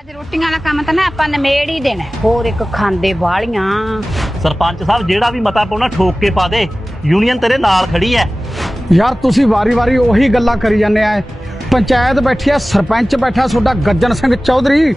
ਅੱਜ ਰੋਟੀਆਂ ਵਾਲਾ ਕੰਮ ਤਾਂ ਨਾ ਆਪਾਂ ਨਿਮੇੜ ਹੀ ਦੇਣਾ ਹੋਰ ਇੱਕ ਖਾਂਦੇ ਵਾਲੀਆਂ। ਸਰਪੰਚ ਸਾਹਿਬ ਜਿਹੜਾ ਵੀ ਮਤਾ ਪਾਉਣਾ ਠੋਕ ਕੇ ਪਾ ਦੇ। ਯੂਨੀਅਨ ਤੇਰੇ ਨਾਲ ਖੜੀ ਹੈ। ਯਾਰ ਤੁਸੀਂ ਵਾਰੀ-ਵਾਰੀ ਉਹੀ ਗੱਲਾਂ ਕਰੀ ਜਾਂਦੇ ਆ। ਪੰਚਾਇਤ ਬੈਠੀ ਆ ਸਰਪੰਚ ਬੈਠਾ ਤੁਹਾਡਾ ਗੱਜਣ ਸਿੰਘ ਚੌਧਰੀ।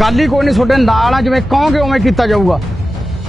ਗੱਲ ਹੀ ਕੋਈ ਨਹੀਂ ਤੁਹਾਡੇ ਨਾਲ ਆ ਜਿਵੇਂ ਕਹੋਗੇ ਉਵੇਂ ਕੀਤਾ ਜਾਊਗਾ।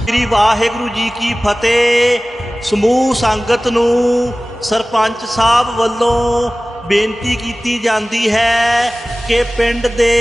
ਸ੍ਰੀ ਵਾਹਿਗੁਰੂ ਜੀ ਕੀ ਫਤਿਹ। ਸਮੂਹ ਸੰਗਤ ਨੂੰ ਸਰਪੰਚ ਸਾਹਿਬ ਵੱਲੋਂ ਬੇਨਤੀ ਕੀਤੀ ਜਾਂਦੀ ਹੈ ਕਿ ਪਿੰਡ ਦੇ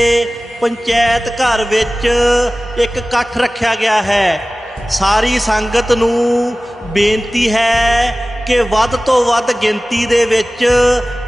ਪੰਚਾਇਤ ਘਰ ਵਿੱਚ ਇੱਕ ਇਕੱਠ ਰੱਖਿਆ ਗਿਆ ਹੈ। ਸਾਰੀ ਸੰਗਤ ਨੂੰ ਬੇਨਤੀ ਹੈ ਕਿ ਵੱਧ ਤੋਂ ਵੱਧ ਗਿਣਤੀ ਦੇ ਵਿੱਚ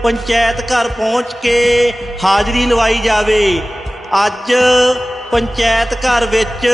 ਪੰਚਾਇਤ ਘਰ ਪਹੁੰਚ ਕੇ ਹਾਜ਼ਰੀ ਲਵਾਈ ਜਾਵੇ। ਅੱਜ ਪੰਚਾਇਤ ਘਰ ਵਿੱਚ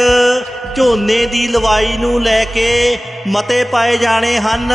ਝੋਨੇ ਦੀ ਲਵਾਈ ਨੂੰ ਲੈ ਕੇ ਮਤੇ ਪਾਏ ਜਾਣੇ ਹਨ।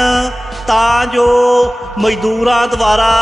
ਤਾਂ ਜੋ ਮਜ਼ਦੂਰਾਂ ਦੁਆਰਾ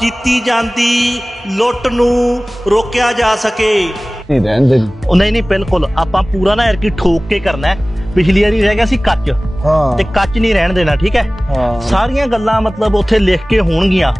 ਕੀਤੀ ਜਾਂਦੀ ਲੁੱਟ ਨੂੰ ਰੋਕਿਆ ਜਾ ਸਕੇ। ਨਹੀਂ ਰਹਿੰਦੇ ਉਹ ਨਹੀਂ ਨਹੀਂ ਬਿਲਕੁਲ। ਆਪਾਂ ਪੂਰਾ ਨਾ ਐਰਕੀ ਠੋਕ ਕੇ ਕਰਨਾ ਹੈ। ਪਿਛਲੀ ਵਾਰੀ ਰਹਿ ਗਿਆ ਸੀ ਕੱਚ। ਹਾਂ। ਤੇ ਕੱਚ ਨਹੀਂ ਰਹਿਣ ਦੇਣਾ ਠੀਕ ਹੈ? ਹਾਂ। ਸਾਰੀਆਂ ਗੱਲਾਂ ਮਤਲਬ ਉੱਥੇ ਲਿਖ ਕੇ ਹੋਣਗੀਆਂ।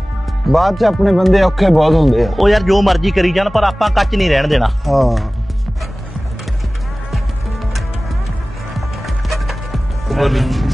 ਬਾਅਦ ਚ ਆਪਣੇ ਬੰਦੇ ਔਖੇ ਬਹੁਤ ਹੁੰਦੇ ਆ। ਉਹ ਯਾਰ ਜੋ ਮਰਜ਼ੀ ਕਰੀ ਜਾਣ ਪਰ ਆਪਾਂ ਕੱਚ ਨਹੀਂ ਰਹਿਣ ਦੇਣਾ। ਹਾਂ।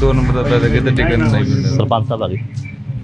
ਦੋ ਨੰਬਰ ਦਾ ਪੈਦਾ ਕਿਤੇ ਟਿਕਣ ਨਹੀਂ ਮਿਲਦਾ ਸਰਪੰਚ ਸਾਹਿਬ ਆ ਗਏ।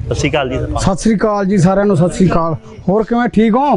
ਸਤਿ ਸ਼੍ਰੀ ਅਕਾਲ ਜੀ। ਸਰਪੰਚ ਸਤਿ ਸ੍ਰੀ ਅਕਾਲ ਜੀ ਸਾਰਿਆਂ ਨੂੰ ਸਤਿ ਸ੍ਰੀ ਅਕਾਲ। ਹੋਰ ਕਿਵੇਂ ਠੀਕ ਹੋ?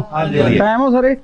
ਟਾਈਮ ਹੋ ਸਾਰੇ?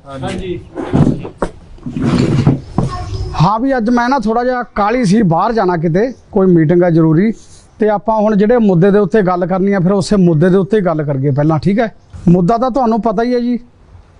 ਹਾਂ ਵੀ ਅੱਜ ਮੈਂ ਨਾ ਥੋੜਾ ਜਿਹਾ ਕਾਲੀ ਸੀ ਬਾਹਰ ਜਾਣਾ ਕਿਤੇ ਕੋਈ ਮੀਟਿੰਗ ਹੈ ਜ਼ਰੂਰੀ। ਤੇ ਆਪਾਂ ਹੁਣ ਜਿਹੜੇ ਮੁੱਦੇ ਦੇ ਉੱਤੇ ਗੱਲ ਕਰਨੀ ਆ ਫਿਰ ਉਸੇ ਮੁੱਦੇ ਦੇ ਉੱਤੇ ਹੀ ਗੱਲ ਕਰੀਏ ਪਹਿਲਾਂ ਠੀਕ ਹੈ? ਮੁੱਦਾ ਤਾਂ ਤੁਹਾਨੂੰ ਪਤਾ ਹੀ ਹੈ ਜੀ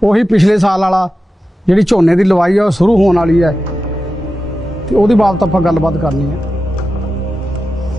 ਉਹੀ ਪਿਛਲੇ ਸਾਲ ਵਾਲਾ ਜਿਹੜੀ ਝੋਨੇ ਦੀ ਲਵਾਈ ਆ ਉਹ ਸ਼ੁਰੂ ਹੋਣ ਵਾਲੀ ਹੈ। ਤੇ ਉਹਦੀ ਬਾਬਤ ਆਪਾਂ ਗੱਲਬਾਤ ਕਰਨੀ ਹੈ।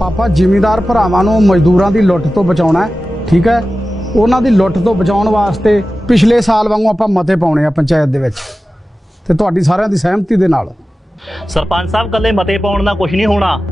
ਆਪਾਂ ਜ਼ਿਮੀਂਦਾਰ ਭਰਾਵਾਂ ਨੂੰ ਮਜ਼ਦੂਰਾਂ ਦੀ ਲੁੱਟ ਤੋਂ ਬਚਾਉਣਾ ਹੈ ਠੀਕ ਹੈ? ਉਹਨਾਂ ਦੀ ਲੁੱਟ ਤੋਂ ਬਚਾਉਣ ਵਾਸਤੇ ਪਿਛਲੇ ਸਾਲ ਵਾਂਗੂ ਆਪਾਂ ਮਤੇ ਪਾਉਣੇ ਆ ਪੰਚਾਇਤ ਦੇ ਵਿੱਚ। ਤੇ ਤੁਹਾਡੀ ਸਾਰਿਆਂ ਦੀ ਸਹਿਮਤੀ ਦੇ ਨਾਲ। ਸਰਪੰਚ ਸਾਹਿਬ ਕੱਲੇ ਮਤੇ ਪਾਉਣ ਨਾਲ ਕੁਝ ਨਹੀਂ ਹੋਣਾ।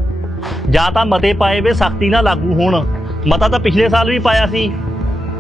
ਜਾਂ ਤਾਂ ਮਤੇ ਪਾਏ ਵੇ ਸਖਤੀ ਨਾਲ ਲਾਗੂ ਹੋਣ। ਮਤਾ ਤਾਂ ਪਿਛਲੇ ਸਾਲ ਵੀ ਪਾਇਆ ਸੀ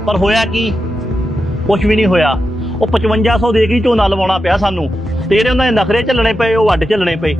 ਪਰ ਹੋਇਆ ਕੀ? ਕੁਝ ਵੀ ਨਹੀਂ ਹੋਇਆ। ਉਹ 5500 ਦੇ ਕੇ ਹੀ ਝੋਨਾ ਲਵਾਉਣਾ ਪਿਆ ਸਾਨੂੰ। ਤੇ ਇਹਦੇ ਉਹਨਾਂ ਦੇ ਨਖਰੇ ਝੱਲਣੇ ਪਏ ਉਹ ਵੱਡ ਝੱਲਣੇ ਪਏ।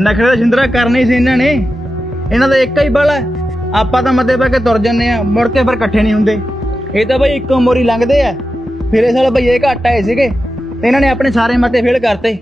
ਨਖਰੇ ਦਾ ਛਿੰਦਰਾ ਕਰਨੇ ਸੀ ਇਹਨਾਂ ਨੇ। ਇਹਨਾਂ ਦਾ ਇੱਕ ਹੀ ਬਲ ਹੈ। ਆਪਾਂ ਤਾਂ ਮਤੇ ਪਾ ਕੇ ਤੁਰ ਜੰਨੇ ਆ ਮੁੜ ਕੇ ਫਿਰ ਇਕੱਠੇ ਨਹੀਂ ਹੁੰਦੇ। ਇਹ ਤਾਂ ਬਈ ਇੱਕੋ ਮੋਰੀ ਲੰਘਦੇ ਆ। ਫਿਰ ਇਸ ਵਾਲ ਬਈ ਇਹ ਘੱਟ ਆਏ ਸੀਗੇ ਤੇ ਇਹਨਾਂ ਨੇ ਆਪਣੇ ਸਾਰੇ ਮਤੇ ਫੇਲ ਕਰਤੇ।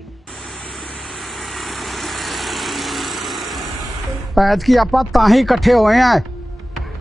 ਐਤਕੀ ਆਪਾਂ ਤਾਂ ਹੀ ਇਕੱਠੇ ਹੋਏ ਆ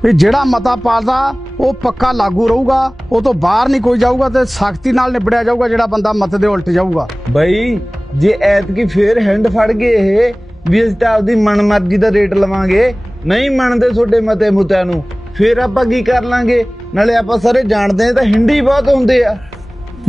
ਵੀ ਜਿਹੜਾ ਮਤਾ ਪਾਲਦਾ ਉਹ ਪੱਕਾ ਲਾਗੂ ਰਹੂਗਾ ਉਹ ਤੋਂ ਬਾਹਰ ਨਹੀਂ ਕੋਈ ਜਾਊਗਾ ਤੇ ਸਖਤੀ ਨਾਲ ਨਿਬੜਿਆ ਜਾਊਗਾ ਜਿਹੜਾ ਬੰਦਾ ਮਤੇ ਦੇ ਉਲਟ ਜਾਊਗਾ। ਬਈ ਜੇ ਐਤਕੀ ਫੇਰ ਹੈਂਡ ਫੜ ਗਏ ਇਹ ਵੀ ਅਸੀਂ ਤਾਂ ਆਪਦੀ ਮਨਮਰਜ਼ੀ ਦਾ ਰੇਟ ਲਵਾਂਗੇ। ਨਹੀਂ ਮੰਨਦੇ ਤੁਹਾਡੇ ਮਤੇ ਮੁੱਤਿਆਂ ਨੂੰ ਫੇਰ ਆਪਾਂ ਕੀ ਕਰ ਲਾਂਗੇ? ਨਾਲੇ ਆਪਾਂ ਸਾਰੇ ਜਾਣਦੇ ਆ ਤਾਂ ਹਿੰਦੀ ਬਹੁਤ ਹੁੰਦੇ ਆ।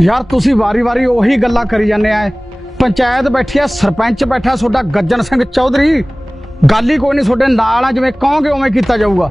ਯਾਰ ਤੁਸੀਂ ਵਾਰੀ-ਵਾਰੀ ਉਹੀ ਗੱਲਾਂ ਕਰੀ ਜਾਂਦੇ ਆ। ਪੰਚਾਇਤ ਬੈਠੀ ਆ ਸਰਪੰਚ ਬੈਠਾ ਤੁਹਾਡਾ ਗੱਜਣ ਸਿੰਘ ਚੌਧਰੀ। ਗੱਲ ਹੀ ਕੋਈ ਨਹੀਂ ਤੁਹਾਡੇ ਨਾਲ ਆ ਜਿਵੇਂ ਕਹੋਗੇ ਉਵੇਂ ਕੀਤਾ ਜਾਊਗਾ।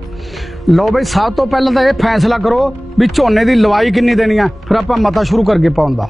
ਲਓ ਬਈ ਸਭ ਤੋਂ ਪਹਿਲਾਂ ਤਾਂ ਇਹ ਫੈਸਲਾ ਕਰੋ ਵੀ ਝੋਨੇ ਦੀ ਲਵਾਈ ਕਿੰਨੀ ਦੇਣੀ ਆ। ਫਿਰ ਆਪਾਂ ਮਤਾ ਸ਼ੁਰੂ ਕਰਕੇ ਪਾਉਣ ਦਾ।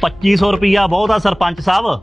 2500 ਰੁਪਈਆ ਬਹੁਤ ਆ ਸਰਪੰਚ ਸਾਹਿਬ।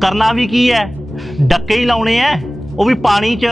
ਕਰਨਾ ਵੀ ਕੀ ਹੈ? ਡੱਕੇ ਹੀ ਲਾਉਣੇ ਐ ਉਹ ਵੀ ਪਾਣੀ 'ਚ।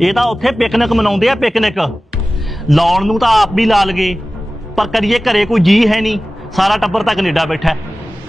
ਇਹ ਤਾਂ ਉੱਥੇ ਪਿਕਨਿਕ ਮਨਾਉਂਦੇ ਆ ਪਿਕਨਿਕ। ਲਾਉਣ ਨੂੰ ਤਾਂ ਆਪ ਵੀ ਲਾ ਲਗੇ ਪਰ ਕਰੀਏ ਘਰੇ ਕੋਈ ਜੀ ਹੈ ਨਹੀਂ ਸਾਰਾ ਟੱਬਰ ਤਾਂ ਕੈਨੇਡਾ ਬੈਠਾ। ਹੈ।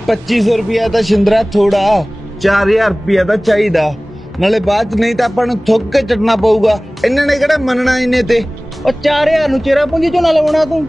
2500 ਰੁਪਿਆ ਤਾਂ ਸ਼ਿੰਦਰਾ ਥੋੜਾ 4000 ਰੁਪਿਆ ਤਾਂ ਚਾਹੀਦਾ। ਨਾਲੇ ਬਾਅਦ ਚ ਨਹੀਂ ਤਾਂ ਆਪਾਂ ਨੂੰ ਥੁੱਕ ਕੇ ਚੱਟਣਾ ਪਊਗਾ। ਇਹਨਾਂ ਨੇ ਕਿਹੜਾ ਮੰਨਣਾ ਇਹਨੇ ਤੇ? ਉਹ 4000 ਨੂੰ ਚਿਹਰਾ ਪੁੰਜੀ ਝੋਨਾ ਲਾਉਣਾ ਤੂੰ।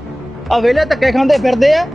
ਆ ਵੇਲੇ ਧੱਕੇ ਖਾਂਦੇ ਫਿਰਦੇ ਆ।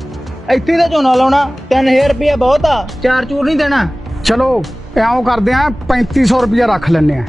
ਇੱਥੇ ਦਾ ਝੋਨਾ ਲਾਉਣਾ। 3000 ਰੁਪਏ ਬਹੁਤ ਆ ਚਾਰ ਚੂਰ ਨਹੀਂ ਦੇਣਾ। ਚਲੋ ਇਉਂ ਕਰਦੇ ਆ 3500 ਰੁਪਇਆ ਰੱਖ ਲੈਣੇ ਆ।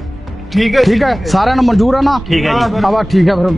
ਠੀਕ ਹੈ ਠੀਕ ਹੈ? ਸਾਰਿਆਂ ਨੂੰ ਮਨਜ਼ੂਰ ਆ ਨਾ? ਠੀਕ ਹੈ ਜੀ। ਆਵਾ ਠੀਕ ਹੈ ਫਿਰ।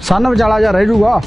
ਸੰਨ ਵਿਚਾਲਾ ਜਾ ਰਹਿ ਜੂਗਾ।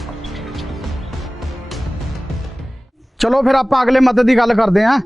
ਚਲੋ ਫਿਰ ਆਪਾਂ ਅਗਲੇ ਮਤੇ ਦੀ ਗੱਲ ਕਰਦੇ ਆਂ।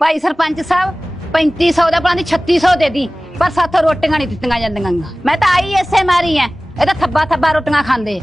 ਭਾਈ ਸਰਪੰਚ ਸਾਹਿਬ 3500 ਦਾ ਦੀ 3600 ਦੇ ਦੀ। ਪਰ ਸਾਥੋਂ ਰੋਟੀਆਂ ਨਹੀਂ ਦਿੱਤੀਆਂ ਜਾਂਦੀਆਂ। ਮੈਂ ਤਾਂ ਆਈ ਐਸੇ ਮਾਰੀ ਐ। ਇਹ ਤਾਂ ਥੱਬਾ ਥੱਬਾ ਰੋਟੀਆਂ ਖਾਂਦੇ।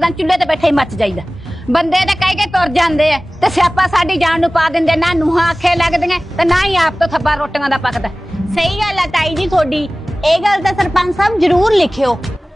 ਦਿਨ ਚੁੱਲ੍ਹੇ ਤੇ ਬੈਠੇ ਹੀ ਮੱਚ ਜਾਈਦਾ। ਬੰਦੇ ਤਾਂ ਕਹਿ ਕੇ ਤੁਰ ਜਾਂਦੇ ਆ। ਤੇ ਸਿਆਪਾ ਸਾਡੀ ਜਾਨ ਨੂੰ ਪਾ ਦਿੰਦੇ ਨਾ ਨੂਹਾਂ ਆਖੇ ਲੱਗਦੀਆਂ ਤੇ ਨਾ ਹੀ ਆਪ ਤੋਂ ਥੱਬਾ ਰੋਟੀਆਂ ਦਾ ਪੱਕਦਾ। ਸਹੀ ਗੱਲ ਹੈ ਤਾਈ ਜੀ ਤੁਹਾਡੀ। ਇਹ ਗੱਲ ਤਾਂ ਸਰਪੰਚ ਸਾਹਿਬ ਜ਼ਰੂਰ ਲਿਖਿਓ।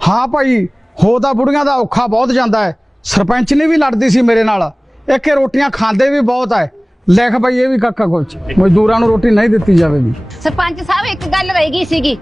ਹਾਂ ਭਾਈ ਹੋ ਤਾਂ ਬੁੜੀਆਂ ਦਾ ਔਖਾ ਬਹੁਤ ਜਾਂਦਾ ਹੈ। ਸਰਪੰਚ ਨੇ ਵੀ ਲੜਦੀ ਸੀ ਮੇਰੇ ਨਾਲ। ਇੱਕ ਰੋਟੀਆਂ ਖਾਂਦੇ ਵੀ ਬਹੁਤ ਹੈ। ਲਿਖ ਭਾਈ ਇਹ ਵੀ ਕਾਕਾ ਕੁਛ। ਮਜ਼ਦੂਰਾਂ ਨੂੰ ਰੋਟੀ ਨਹੀਂ ਦਿੱਤੀ ਜਾਵੇਗੀ। ਸਰਪੰਚ ਸਾਹਿਬ ਇੱਕ ਗੱਲ ਰਹਿ ਗਈ ਸੀਗੀ।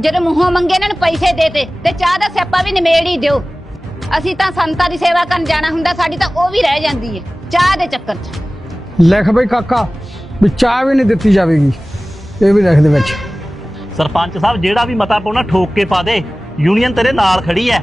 ਜਦੋਂ ਮੂੰਹੋਂ ਮੰਗੇ ਇਹਨਾਂ ਨੂੰ ਪੈਸੇ ਦੇਤੇ ਤੇ ਚਾਹ ਦਾ ਸਿਆਪਾ ਵੀ ਨਿਮੇੜ ਹੀ ਦਿਓ। ਅਸੀਂ ਤਾਂ ਸੰਤਾਂ ਦੀ ਸੇਵਾ ਕਰਨ ਜਾਣਾ ਹੁੰਦਾ ਸਾਡੀ ਤਾਂ ਉਹ ਵੀ ਰਹਿ ਜਾਂਦੀ ਹੈ ਚਾਹ ਦੇ ਚੱਕਰ 'ਚ। ਲਿਖ ਬਈ ਕਾਕਾ ਵੀ ਚਾਹ ਵੀ ਨਹੀਂ ਦਿੱਤੀ ਜਾਵੇਗੀ ਇਹ ਵੀ ਲਿਖ ਦੇ ਵਿੱਚ। ਸਰਪੰਚ ਸਾਹਿਬ ਜਿਹੜਾ ਵੀ ਮਤਾ ਪਾਉਣਾ ਠੋਕ ਕੇ ਪਾ ਦੇ। ਯੂਨੀਅਨ ਤੇਰੇ ਨਾਲ ਖੜੀ ਹੈ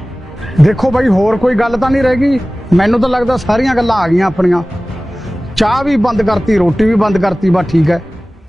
ਦੇਖੋ ਬਾਈ ਹੋਰ ਕੋਈ ਗੱਲ ਤਾਂ ਨਹੀਂ ਰਹਿ ਗਈ? ਮੈਨੂੰ ਤਾਂ ਲੱਗਦਾ ਸਾਰੀਆਂ ਗੱਲਾਂ ਆ ਗਈਆਂ ਆਪਣੀਆਂ। ਚਾਹ ਵੀ ਬੰਦ ਕਰਤੀ ਰੋਟੀ ਵੀ ਬੰਦ ਕਰਤੀ ਬਸ ਠੀਕ ਹੈ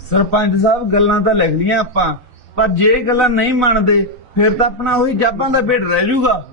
ਸਰਪੰਚ ਸਾਹਿਬ ਗੱਲਾਂ ਤਾਂ ਲਿਖ ਲੀਆਂ ਆਪਾਂ ਪਰ ਜੇ ਗੱਲਾਂ ਨਹੀਂ ਮੰਨਦੇ ਫਿਰ ਤਾਂ ਆਪਣਾ ਉਹੀ ਜਾਬਾਂ ਦਾ ਭੇਡ ਰਹਿ ਜਾਊਗਾ।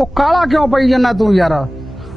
ਉਹ ਕਾਲਾ ਕਿਉਂ ਪਈ ਜੰਨਾ ਤੂੰ ਯਾਰ?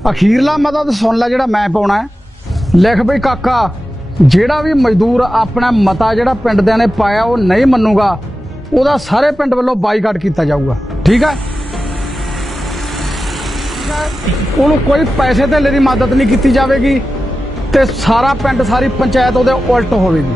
ਅਖੀਰਲਾ ਮਤਾ ਸੁਣ ਲੈ ਜਿਹੜਾ ਮੈਂ ਪਾਉਣਾ ਲਿਖ ਬਈ ਕਾਕਾ, ਜਿਹੜਾ ਵੀ ਮਜ਼ਦੂਰ ਆਪਣਾ ਮਤਾ ਜਿਹੜਾ ਪਿੰਡ ਦਿਆਂ ਨੇ ਪਾਇਆ ਉਹ ਨਹੀਂ ਮੰਨੂਗਾ, ਉਹਦਾ ਸਾਰੇ ਪਿੰਡ ਵੱਲੋਂ ਬਾਈਕਾਟ ਕੀਤਾ ਜਾਊਗਾ। ਠੀਕ ਹੈ? ਉਹਨੂੰ ਕੋਈ ਪੈਸੇ ਧੇਲੇ ਦੀ ਮਦਦ ਨਹੀਂ ਕੀਤੀ ਜਾਵੇਗੀ ਤੇ ਸਾਰਾ ਪਿੰਡ, ਸਾਰੀ ਪੰਚਾਇਤ ਉਹਦੇ ਉਲਟ ਹੋਵੇਗੀ।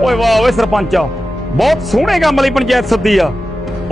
ਓਏ ਵਾਹ ਓਏ ਸਰਪੰਚਾ, ਬਹੁਤ ਸੋਹਣੇ ਕੰਮ ਲਈ ਪੰਚਾਇਤ ਸੱਦੀ ਆ।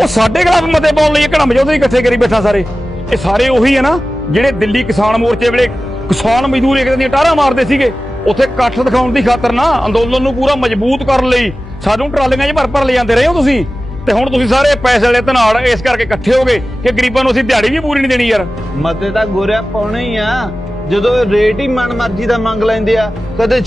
ਉਹ ਸਾਡੇ ਖਿਲਾਫ ਮਤੇ ਪਾਉਣ ਲਈ ਕੜਮ ਜੋਦੇ ਇਕੱਠੇ ਕਰੀ ਬੈਠਾ ਸਾਰੇ। ਇਹ ਸਾਰੇ ਉਹੀ ਆ ਨਾ ਜਿਹੜੇ ਦਿੱਲੀ ਕਿਸਾਨ ਮੋਰਚੇ ਵੇਲੇ ਕਿਸਾਨ ਮਜ਼ਦੂਰ ਇੱਕ ਦਿਨ ਦੀਆਂ ਟਾਰਾਂ ਮਾਰਦੇ ਸੀਗੇ ਉੱਥੇ ਇਕੱਠ ਦਿਖਾਉਣ ਦੀ ਖਾਤਰ ਨਾ ਅੰਦੋਲਨ ਨੂੰ ਪੂਰਾ ਮਜ਼ਬੂਤ ਕਰਨ ਲਈ ਸਾਨੂੰ ਟਰਾਲੀਆਂ 'ਚ ਭਰ ਭਰ ਲੈ ਜਾਂਦੇ ਰਹੇ ਹੋ ਤੁਸੀਂ। ਤੇ ਹੁਣ ਤੁਸੀਂ ਸਾਰੇ ਪੈਸੇ ਵਾਲੇ ਧਨਾੜ ਇਸ ਕਰਕੇ ਇਕੱਠੇ ਹੋ ਗਏ ਕਿ ਗਰੀਬਾਂ ਨੂੰ ਅਸੀਂ ਦਿਹਾੜੀ ਵੀ ਪੂਰੀ ਨਹੀਂ ਦੇਣੀ ਯਾਰ। ਮਤੇ ਤਾਂ ਗੋਰਿਆ ਪਾਉਣੇ ਹੀ ਆ। ਜਦੋਂ ਰੇਟ ਹੀ ਮਨਮਰਜ਼ੀ ਦਾ ਮੰਗ ਲੈਂਦੇ ਆ ਕਦੇ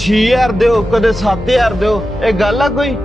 6000 ਦਿਓ ਕਦੇ 7000 ਦਿਓ ਇਹ ਗੱਲ ਆ ਕੋਈ?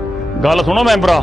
ਗੱਲ ਸੁਣੋ ਮੈਂਬਰਾ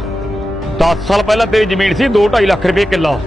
10 ਸਾਲ ਪਹਿਲਾਂ ਤੇਰੀ ਜ਼ਮੀਨ ਸੀ 2.5 ਲੱਖ ਰੁਪਏ ਕਿੱਲਾ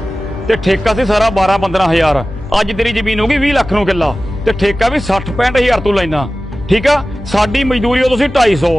ਤੇ ਠੇਕਾ ਸੀ ਸਾਰਾ 12 15000 ਅੱਜ ਤੇਰੀ ਜ਼ਮੀਨ ਹੋ ਗਈ 20 ਲੱਖ ਨੂੰ ਕਿੱਲਾ ਤੇ ਠੇਕਾ ਵੀ 60 65000 ਤੂੰ ਲੈਣਾ ਠੀਕ ਆ? ਸਾਡੀ ਮਜ਼ਦੂਰੀ ਉਹ ਤੁਸੀਂ 250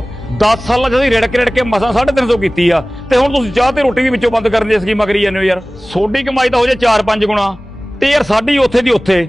10 ਸਾਲਾਂ ਚ ਅਸੀਂ ਰਿੜਕ ਰਿੜਕ ਕੇ ਮਸਾਂ 350 ਕੀਤੀ ਆ ਤੇ ਹੁਣ ਤੁਸੀਂ ਚਾਹ ਤੇ ਰੋਟੀ ਵੀ ਵਿੱਚੋਂ ਬੰਦ ਕਰਨ ਦੀ ਸਕੀਮਾਂ ਕਰੀ ਜਾਂਦੇ ਹੋ ਯਾਰ। ਸੋਡੀ ਕਮਾਈ ਤਾਂ ਹੋ ਜੇ 4-5 ਗੁਣਾ। ਤੇ ਯਾਰ ਸਾਡੀ ਉੱਥੇ ਦੀ ਉੱਥੇ।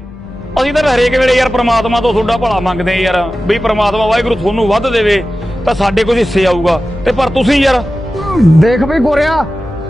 ਅਸੀਂ ਤਾਂ ਹਰੇਕ ਵੇਲੇ ਯਾਰ ਪ੍ਰਮਾਤਮਾ ਤੋਂ ਤੁਹਾਡਾ ਭਲਾ ਮੰਗਦੇ ਆ ਯਾਰ। ਵੀ ਪ੍ਰਮਾਤਮਾ ਵਾਹਿਗੁਰੂ ਤੁਹਾਨੂੰ ਵੱਧ ਦੇਵੇ ਤਾਂ ਸਾਡੇ ਕੋਲ ਹਿੱਸੇ ਆਊਗਾ। ਤੇ ਪਰ ਤੁਸੀਂ ਯਾਰ ਦੇਖ ਵੀ ਗੋਰਿਆ,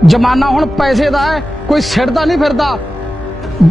ਜਮਾਨਾ ਹੁਣ ਪੈਸੇ ਦਾ ਹੈ, ਕੋਈ ਸਿਰਦਾ ਨਹੀਂ ਫਿਰਦਾ।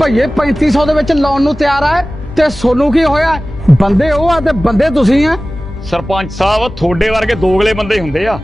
ਭਈਏ 3500 ਦੇ ਵਿੱਚ ਲਾਉਣ ਨੂੰ ਤਿਆਰ ਹੈ ਤੇ ਸੋਨੂੰ ਕੀ ਹੋਇਆ? ਬੰਦੇ ਉਹ ਆ ਤੇ ਬੰਦੇ ਤੁਸੀਂ ਆ। ਸਰਪੰਚ ਸਾਹਿਬ, ਤੁਹਾਡੇ ਵਰਗੇ ਦੋਗਲੇ ਬੰਦੇ ਹੁੰਦੇ ਆ।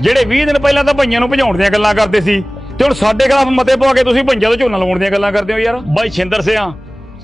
ਜਿਹੜੇ 20 ਦਿਨ ਪਹਿਲਾਂ ਤਾਂ ਭਈਆਂ ਨੂੰ ਭਜਾਉਣ ਦੀਆਂ ਗੱਲਾਂ ਕਰਦੇ ਸੀ, ਤੇ ਹੁਣ ਸਾਡੇ ਖਿਲਾਫ ਮਤੇ ਪਵਾ ਕੇ ਤੁਸੀਂ ਭਈਆਂ ਤੋਂ ਝੋਨਾ ਲਾਉਣ ਦੀਆਂ ਗੱਲਾਂ ਕਰਦੇ ਹੋ ਯਾਰ। ਬਾਈ ਛਿੰਦਰ ਸਿਆ,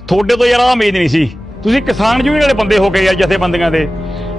ਤੁਹਾਡੇ ਤੋਂ ਯਾਰ ਆ ਉਮੀਦ ਨਹੀਂ ਸੀ। ਤੁਸੀਂ ਕਿਸਾਨ ਯੂਨੀਅਨ ਵਾਲੇ ਬੰਦੇ ਹੋ ਗਏ ਯਾਰ ਜਥੇਬੰਦੀਆਂ ਦੇ।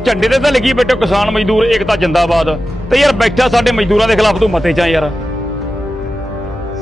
ਝੰਡੇ ਤੇ ਤਾਂ ਲਿਖੀ ਬੈਠੋ ਕਿਸਾਨ ਮਜ਼ਦੂਰ ਏਕਤਾ ਜਿੰਦਾਬਾਦ। ਤੇ ਯਾਰ ਬੈਠਾ ਸਾਡੇ ਮਜ਼ਦੂਰਾਂ ਦੇ ਖਿਲਾਫ ਤੂੰ ਮਤੇ ਚਾਂ ਯਾਰ।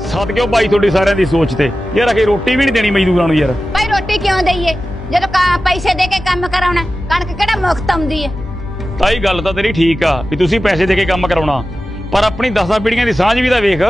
ਸਦਕਿਓ ਬਾਈ ਤੁਹਾਡੀ ਸਾਰਿਆਂ ਦੀ ਸੋਚ ਤੇ। ਯਾਰ ਅਖੇ ਰੋਟੀ ਵੀ ਨਹੀਂ ਦੇਣੀ ਮਜ਼ਦੂਰਾਂ ਨੂੰ ਯਾਰ। ਭਾਈ ਰੋਟੀ ਕਿਉਂ ਦਈਏ? ਜਦੋਂ ਕਾ- ਪੈਸੇ ਦੇ ਕੇ ਕੰਮ ਕਰਾਉਣਾ ਕਣਕ ਕਿਹੜਾ ਮੁਫਤ ਆਉਂਦੀ ਹੈ? ਤਾਈ ਗੱਲ ਤਾਂ ਤੇਰੀ ਠੀਕ ਆ ਵੀ ਤੁਸੀਂ ਪੈਸੇ ਦੇ ਕੇ ਕੰਮ ਕਰਾਉਣਾ। ਪਰ ਆਪਣੀ ਦਸਾਂ ਪੀੜ੍ਹੀਆਂ ਦੀ ਸਾਂਝ ਵੀ ਤਾਂ ਵੇਖ।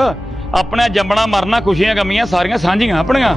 ਆਪਣਾ ਜੰਮਣਾ ਮਰਨਾ ਖੁਸ਼ੀਆਂ ਗਮੀਆਂ ਸਾਰੀਆਂ ਸਾਂਝੀਆਂ ਆਪਣੀਆਂ।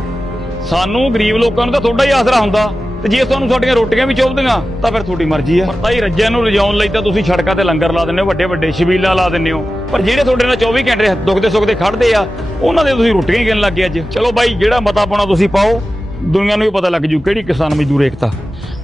ਸਾਨੂੰ ਗਰੀਬ ਲੋਕਾਂ ਨੂੰ ਤਾਂ ਤੁਹਾਡਾ ਹੀ ਆਸਰਾ ਹੁੰਦਾ। ਤੇ ਜੇ ਤੁਹਾਨੂੰ ਸਾਡੀਆਂ ਰੋਟੀਆਂ ਵੀ ਚੁੱਭਦੀਆਂ ਤਾਂ ਫਿਰ ਤੁਹਾਡੀ ਮਰਜ਼ੀ ਆ। ਤਾਈ ਰੱਜਿਆਂ ਨੂੰ ਲਿਜਾਉਣ ਲਈ ਤਾਂ ਤੁਸੀਂ ਸੜਕਾਂ ਤੇ ਲੰਗਰ ਲਾ ਦਿੰਦੇ ਹੋ ਵੱਡੇ ਵੱਡੇ ਛਬੀਲਾ ਲਾ ਦਿੰਦੇ ਹੋ। ਪਰ ਜਿਹੜੇ ਤੁਹਾਡੇ ਨਾਲ 24 ਘੰਟੇ ਦੁੱਖ ਦੇ ਸੁੱਖ ਦੇ ਖੜਦੇ ਆ ਉਹਨਾਂ ਦੇ ਤੁਸੀਂ ਰੋਟੀਆਂ ਹੀ ਗਿਣ ਲੱਗੇ ਅੱਜ। ਚਲੋ ਬਾਈ ਜਿਹੜਾ ਮਤਾ ਪਾਉਣਾ ਤੁਸੀਂ ਪਾਓ ਦੁਨੀਆ ਨੂੰ ਵੀ ਪਤਾ ਲੱਗ ਜੂ ਕਿਹੜੀ ਕਿਸਾਨ ਮਜ਼ਦੂਰ ਏਕਤਾ।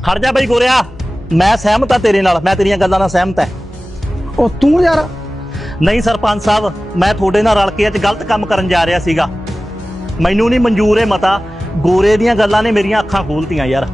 ਖੜ ਜਾ ਬਈ ਗੋਰਿਆ ਮੈਂ ਸਹਿਮਤ ਆ ਤੇਰੇ ਨਾਲ ਮੈਂ ਤੇਰੀਆਂ ਗੱਲਾਂ ਨਾਲ ਸਹਿਮਤ ਹੈ ਉਹ ਤੂੰ ਯਾਰ। ਨਹੀਂ ਸਰਪੰਚ ਸਾਹਿਬ ਮੈਂ ਤੁਹਾਡੇ ਨਾਲ ਰਲ ਕੇ ਅੱਜ ਗਲਤ ਕੰਮ ਕਰਨ ਜਾ ਰਿਹਾ ਸੀਗਾ। ਮੈਨੂੰ ਨਹੀਂ ਮਨਜ਼ੂਰ ਇਹ ਮਤਾ ਗੋਰੇ ਦੀਆਂ ਗੱਲਾਂ ਨੇ ਮੇਰੀਆਂ ਅੱਖਾਂ ਖੋਲਤੀਆਂ ਯਾਰ।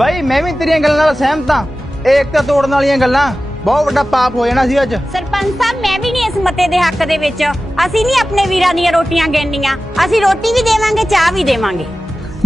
ਬਾਈ ਮੈਂ ਵੀ ਤੇਰੀਆਂ ਗੱਲਾਂ ਨਾਲ ਸਹਿਮਤ ਹਾਂ। ਏਕਤਾ ਤੋੜਨ ਵਾਲੀਆਂ ਗੱਲਾਂ। ਬਹੁਤ ਵੱਡਾ ਪਾਪ ਹੋ ਜਾਣਾ ਸੀ ਅੱਜ। ਸਰਪੰਚ ਸਾਹਿਬ ਮੈਂ ਵੀ ਨਹੀਂ ਇਸ ਮਤੇ ਦੇ ਹੱਕ ਦੇ ਵਿੱਚ। ਅਸੀਂ ਨਹੀਂ ਆਪਣੇ ਵੀਰਾਂ ਦੀਆਂ ਰੋਟੀਆਂ ਗਿਣਨੀਆਂ। ਅਸੀਂ ਰੋਟੀ ਵੀ ਦੇਵਾਂਗੇ ਚਾਹ ਵੀ ਦੇਵਾਂਗੇ।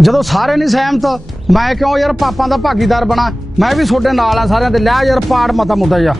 ਜਦੋਂ ਸਾਰੇ ਨਹੀਂ ਸਹਿਮਤ ਮੈਂ ਕਿਉਂ ਯਾਰ ਪਾਪਾਂ ਦਾ ਭਾਗੀਦਾਰ ਬਣਾ? ਮੈਂ ਵੀ ਤੁਹਾਡੇ ਨਾਲ ਆ ਸਾਰਿਆਂ ਦੇ। ਲਿਆ ਯਾਰ ਪਾੜ ਮਤਾ ਮੁੱਦਾ ਜਾ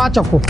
ਆ ਚੱਕੋ।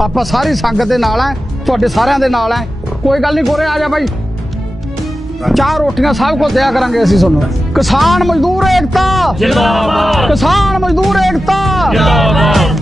ਆਪਾਂ ਸਾਰੀ ਸੰਗਤ ਦੇ ਨਾਲ ਆ ਤੁਹਾਡੇ ਸਾਰਿਆਂ ਦੇ ਨਾਲ ਆ ਕੋਈ ਗੱਲ ਨਹੀਂ ਗੋਰੇ ਆ ਜਾ ਬਾਈ। ਚਾਹ ਰੋਟੀਆਂ ਸਭ ਕੁਝ ਦਿਆ ਕਰਾਂਗੇ ਅਸੀਂ ਤੁਹਾਨੂੰ। ਕਿਸਾਨ ਮਜ਼ਦੂਰ ਏਕਤਾ। ਜਿੰਦਾਬਾਦ। ਕਿਸਾਨ ਮਜ਼ਦੂਰ ਏਕਤਾ। ਜਿੰਦਾਬਾਦ